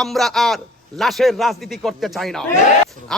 আমরা আর লাশের রাজনীতি করতে চাই না।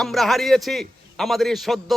আমরা হারিয়েছি আমাদের এই সদ্য,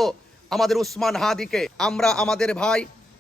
আমাদের উসমান হাদিকে। আমরা আমাদের ভাই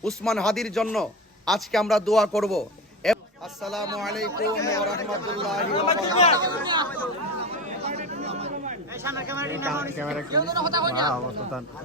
উসমান হাদির জন্য আজকে আমরা দোয়া করব। আসসালামু আলাইকুম।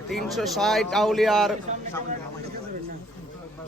তিনশো ষাট আউলিয়ার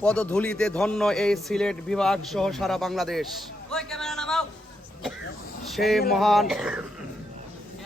পদধূলিতে ধন্য এই সিলেট বিভাগ সহ সারা বাংলাদেশ। সে মহান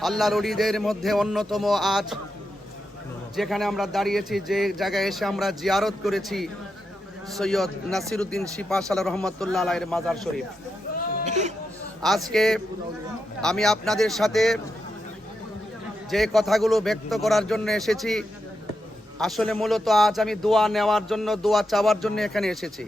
আল্লাহর অলিদের মধ্যে অন্যতম আজ যেখানে আমরা দাঁড়িয়েছি যে জায়গায় এসে আমরা জিয়ারত করেছি সৈয়দ নাসিরুদ্দিন শিপা সাল রহমতুল্লাহ আলাইয়ের মাজার শরীফ। আজকে আমি আপনাদের সাথে যে কথাগুলো ব্যক্ত করার জন্য এসেছি আসলে মূলত আজ আমি দোয়া নেওয়ার জন্য দোয়া চাওয়ার জন্য এখানে এসেছি।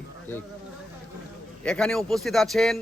এখানে উপস্থিত আছেন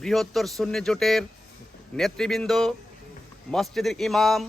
বৃহত্তর সুন্নি জোটের নেতৃবৃন্দ মসজিদের ইমাম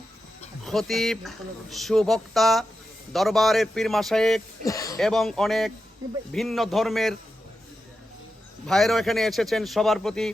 খতিব সুবক্তা দরবারের পীর মাসায়েক এবং অনেক ভিন্ন ধর্মের ভাইরাও এখানে এসেছেন। সবার প্রতি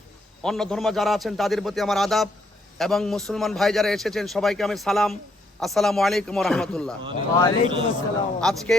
অন্য ধর্ম যারা আছেন তাদের প্রতি আমার আদাব এবং মুসলমান ভাই যারা এসেছেন সবাইকে আমি সালাম। আসসালামু আলাইকুম রহমতুল্লাহ। আজকে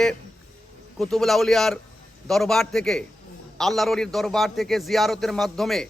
কুতুবুল আউলিয়ার দরবার থেকে আল্লাহর দরবার থেকে জিয়ারতের মাধ্যমে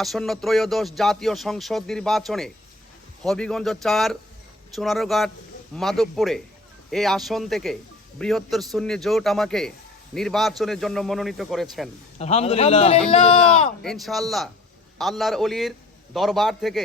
আসন্ন ত্রয়োদশ জাতীয় সংসদ নির্বাচনে হবিগঞ্জ চার চুনারঘাট মাধবপুরে এই আসন থেকে বৃহত্তর সুন্নি জোট আমাকে নির্বাচনের জন্য মনোনীত করেছেন। ইনশাল্লাহ আল্লাহর অলির দরবার থেকে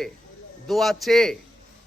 দোয়া চেয়ে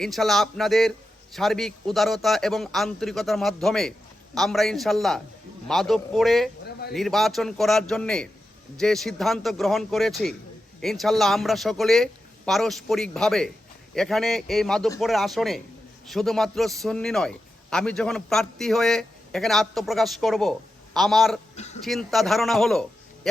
ইনশাল্লাহ আপনাদের সার্বিক উদারতা এবং আন্তরিকতার মাধ্যমে আমরা ইনশাল্লাহ মাধবপুরে নির্বাচন করার জন্যে যে সিদ্ধান্ত গ্রহণ করেছি ইনশাল্লাহ আমরা সকলে পারস্পরিকভাবে এখানে এই মাধবপুরের আসনে শুধুমাত্র সুন্নি নয়, আমি যখন প্রার্থী হয়ে এখানে আত্মপ্রকাশ করব, আমার চিন্তা ধারণা হলো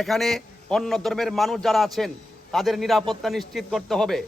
এখানে অন্য ধর্মের মানুষ যারা আছেন, তাদের নিরাপত্তা নিশ্চিত করতে হবে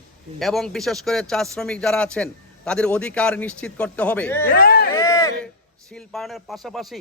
এবং বিশেষ করে চা শ্রমিক যারা আছেন, তাদের অধিকার নিশ্চিত করতে হবে। শিল্পায়নের পাশাপাশি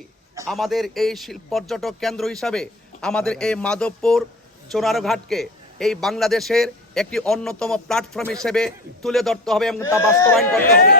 আমাদের এই শিল্প পর্যটক কেন্দ্র হিসাবে আমাদের এই মাধবপুর চোনারঘাটকে এই বাংলাদেশের একটি অন্যতম প্ল্যাটফর্ম হিসেবে তুলে ধরতে হবে এবং তা বাস্তবায়ন করতে হবে।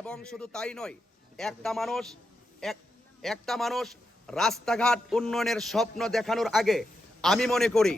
এবং শুধু তাই নয়, একটা মানুষ, এক, একটা মানুষ রাস্তাঘাট উন্নয়নের স্বপ্ন দেখানোর আগে আমি মনে করি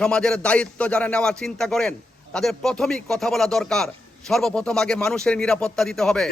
সমাজের দায়িত্ব যারা নেওয়ার চিন্তা করেন, তাদের প্রথমেই কথা বলা দরকার, সর্বপ্রথম আগে মানুষের নিরাপত্তা দিতে হবে।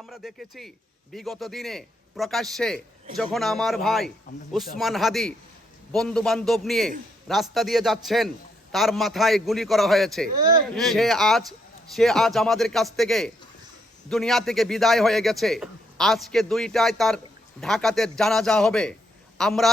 আমরা দেখেছি, বিগত দিনে প্রকাশ্যে যখন আমার ভাই উসমান হাদি বন্ধু বান্ধব নিয়ে রাস্তা দিয়ে যাচ্ছেন, তার মাথায় গুলি করা হয়েছে। সে আজ সে আজ আমাদের কাছ থেকে দুনিয়া থেকে বিদায় হয়ে গেছে। আজকে দুইটায় তার ঢাকাতে জানাজা হবে। আমরা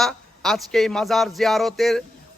আজকে এই মাজার জিয়ারতের,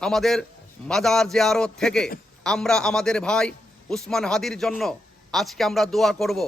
আমাদের মাজার জিয়ারত থেকে আমরা আমাদের ভাই উসমান হাদির জন্য আজকে আমরা দোয়া করব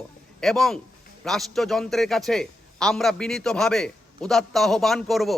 এবং রাষ্ট্রযন্ত্রের কাছে আমরা বিনীতভাবে উদাত্ত আহ্বান করব।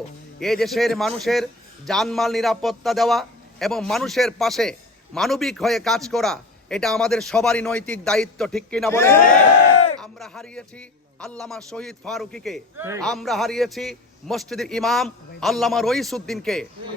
এই দেশের মানুষের জানমাল নিরাপত্তা দেওয়া এবং মানুষের পাশে মানবিক হয়ে কাজ করা, এটা আমাদের সবারই নৈতিক দায়িত্ব, ঠিক কিনা বলে আমরা হারিয়েছি আল্লামা শহীদ ফারুকিকে, আমরা হারিয়েছি মসজিদের ইমাম আল্লামা রইসুদ্দিনকে,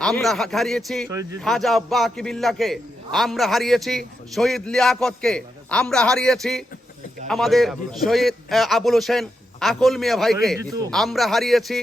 আমরা হারিয়েছি খাজা বাকিবিল্লাকে আমরা হারিয়েছি শহীদ লিয়াকতকে, আমরা হারিয়েছি আমাদের শহীদ আবুল হোসেন আকল মিয়া ভাইকে, আমরা হারিয়েছি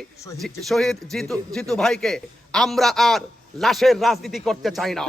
শহীদ জিতু জিতু ভাইকে আমরা আর লাশের রাজনীতি করতে চাই না।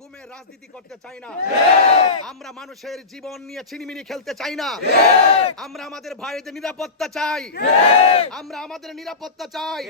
গুমের রাজনীতি করতে চাই না। আমরা মানুষের জীবন নিয়ে ছিনিমিনি খেলতে চাই না। আমরা আমাদের ভাইদের নিরাপত্তা চাই। আমরা আমাদের নিরাপত্তা চাই।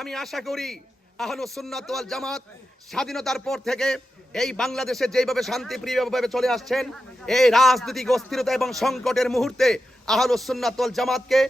আমি আশা করি আহলো সুন্নাত ওয়াল জামাত স্বাধীনতার পর থেকে এই বাংলাদেশে যেভাবে শান্তিপ্রিয়ভাবে চলে আসছেন, এই রাজনৈতিক অস্থিরতা এবং সংকটের মুহূর্তে আহলো সুন্নাত ওয়াল জামাতকে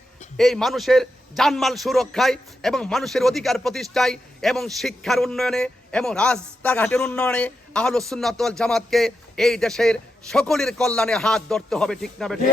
এই মানুষের জানমাল সুরক্ষায় এবং মানুষের অধিকার প্রতিষ্ঠায় এবং শিক্ষার উন্নয়নে এবং রাস্তাঘাটের উন্নয়নে আহলো সুন্নাত ওয়াল জামাতকে এই দেশের সকলের কল্যাণে হাত ধরতে হবে, ঠিক না বেঠিক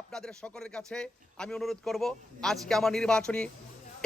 আপনাদের সকলের কাছে আমি অনুরোধ করব, আজকে আমার নির্বাচনী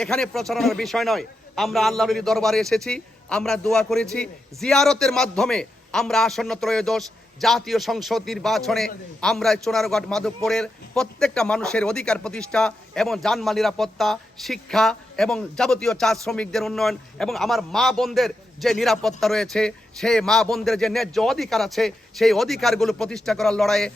এখানে প্রচারণার বিষয় নয়। আমরা আল্লাহর দরবারে এসেছি, আমরা দোয়া করেছি, জিয়ারতের মাধ্যমে আমরা আসন্ন ত্রয়োদশ জাতীয় সংসদ নির্বাচনে আমরা চোনারগড় মাধবপুরের প্রত্যেকটা মানুষের অধিকার প্রতিষ্ঠা এবং জানমাল নিরাপত্তা, শিক্ষা এবং যাবতীয় চা শ্রমিকদের উন্নয়ন এবং আমার মা বোনদের যে নিরাপত্তা রয়েছে সেই মা বোনদের যে ন্যায্য অধিকার আছে, সেই অধিকারগুলো প্রতিষ্ঠা করার লড়াইয়ে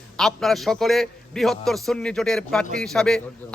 আপনারা সকলে বৃহত্তর সুন্নি জোটের প্রার্থী হিসাবে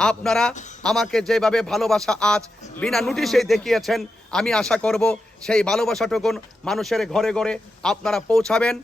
আপনারা আমাকে যেভাবে ভালোবাসা আজ বিনা নোটিশেই দেখিয়েছেন, আমি আশা করব সেই ভালোবাসাটুকুন মানুষের ঘরে ঘরে আপনারা পৌঁছাবেন।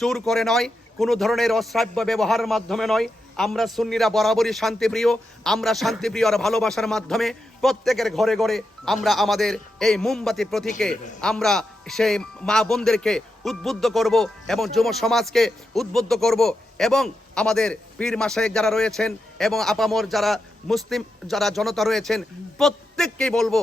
জোর করে নয়, কোনো ধরনের অশ্রাব্য ব্যবহারের মাধ্যমে নয়। আমরা সুন্নিরা বরাবরই শান্তিপ্রিয়, আমরা শান্তিপ্রিয় আর ভালোবাসার মাধ্যমে প্রত্যেকের ঘরে ঘরে আমরা আমাদের এই মোমবাতি প্রতীকে আমরা সেই মা বোনদেরকে উদ্বুদ্ধ করব এবং যুব সমাজকে উদ্বুদ্ধ করব এবং আমাদের পীর মাসায়েক যারা রয়েছেন এবং আপামর যারা মুসলিম, যারা জনতা রয়েছেন প্রত্যেককেই বলব,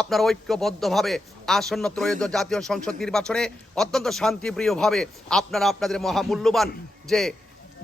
আপনারা ঐক্যবদ্ধভাবে আসন্ন ত্রয়োদশ জাতীয় সংসদ নির্বাচনে অত্যন্ত শান্তিপ্রিয়ভাবে আপনারা আপনাদের মহামূল্যবান যে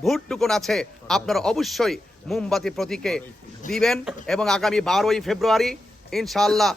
ভোটটুকুন আছে, আপনারা অবশ্যই মোমবাতি প্রতীকে দিবেন এবং আগামী বারোই ফেব্রুয়ারি ইনশাআল্লাহ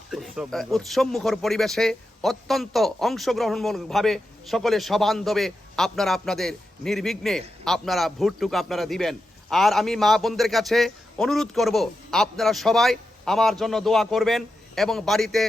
উৎসব মুখর পরিবেশে অত্যন্ত অংশগ্রহণমূলকভাবে সকলে সবান্ধবে আপনারা আপনাদের নির্বিঘ্নে আপনারা ভোটটুকু আপনারা দিবেন। আর আমি মা বোনদের কাছে অনুরোধ করব, আপনারা সবাই আমার জন্য দোয়া করবেন এবং বাড়িতে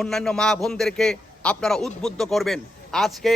অন্যান্য মা বোনদেরকে আপনারা উদ্বুদ্ধ করবেন। আজকে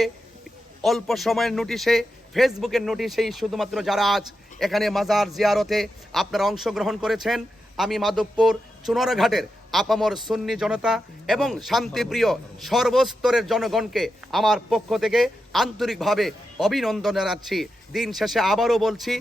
অল্প সময়ের নোটিশে, ফেসবুকের নোটিশেই শুধুমাত্র যারা আজ এখানে মাজার জিয়ারতে আপনারা অংশগ্রহণ করেছেন, আমি মাধবপুর চুনরঘাটের আপামর সুন্নি জনতা এবং শান্তিপ্রিয় সর্বস্তরের জনগণকে আমার পক্ষ থেকে আন্তরিকভাবে অভিনন্দন জানাচ্ছি। দিন শেষে আবারও বলছি,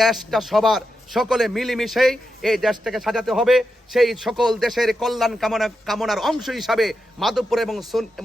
দেশটা সবার সকলে মিলেমিশেই এই দেশটাকে সাজাতে হবে। সেই সকল দেশের কল্যাণ কামনা, কামনার অংশ হিসাবে মাধবপুর এবং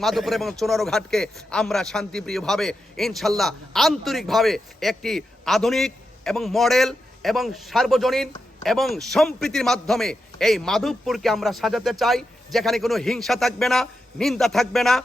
মাধবপুর এবং চুনারঘাটকে আমরা শান্তিপ্রিয়ভাবে, ইনশাল্লাহ আন্তরিকভাবে একটি আধুনিক এবং মডেল এবং সার্বজনীন এবং সম্প্রীতির মাধ্যমে এই মাধবপুরকে আমরা সাজাতে চাই। যেখানে কোনো হিংসা থাকবে না, নিন্দা থাকবে না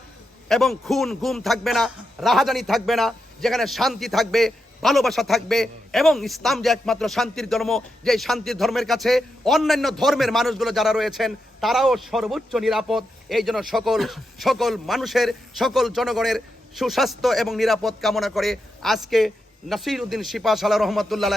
এবং খুন, গুম থাকবে না, রাহাজানি থাকবে না। যেখানে শান্তি থাকবে, ভালোবাসা থাকবে এবং ইসলাম যে একমাত্র শান্তির ধর্ম যে শান্তির ধর্মের কাছে অন্যান্য ধর্মের মানুষগুলো যারা রয়েছেন, তারাও সর্বোচ্চ নিরাপদ। এই জন্য সকল সকল মানুষের, সকল জনগণের সুস্বাস্থ্য এবং নিরাপদ কামনা করে আজকে নাসির উদ্দিন শিপা সালা রহমতুল্লাহ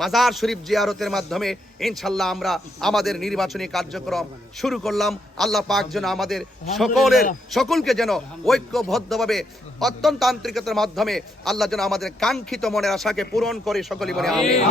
মাজার শরীফ জিয়ারতের মাধ্যমে ইনশাল্লাহ আমরা আমাদের নির্বাচনী কার্যক্রম শুরু করলাম। আল্লাহ পাক যেন আমাদের সকলের সকলকে যেন ঐক্যবদ্ধভাবে অত্যন্ত আন্তরিকতার মাধ্যমে আল্লাহ যেন আমাদের কাঙ্ক্ষিত মনের আশাকে পূরণ করে সকলে বলে আমিন।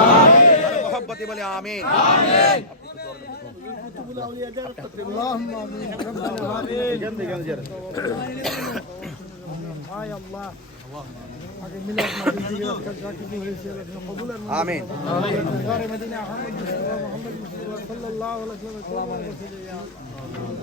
আমিন।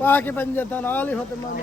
পাকে পঞ্জাতন আলী হতে মানে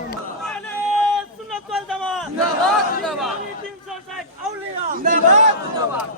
সুন্নাত ওয়াল জামাত জিন্দাবাদ জিন্দাবাদ 360 আউলিয়া জিন্দাবাদ জিন্দাবাদ